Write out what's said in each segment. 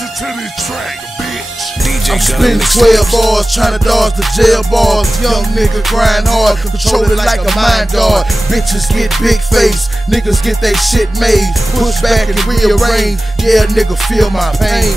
Listen to this track, bitch. DJ I'm spinning 12 bars, trying to dodge the jail bars. Young nigga grind hard, control it like a mind guard. Bitches get big face, niggas get they shit made. Push back and rearrange, yeah, nigga feel my pain.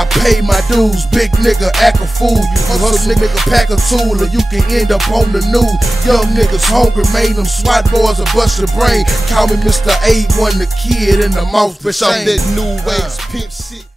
I pay my dues, big nigga act a fool. You hustle, nigga pack a tool, or you can end up on the new. Young niggas hungry, made them SWAT boys a bust your brain. Call me Mr. A1, the kid in the mouth. bitch. I'm that new waves, uh. pimp shit.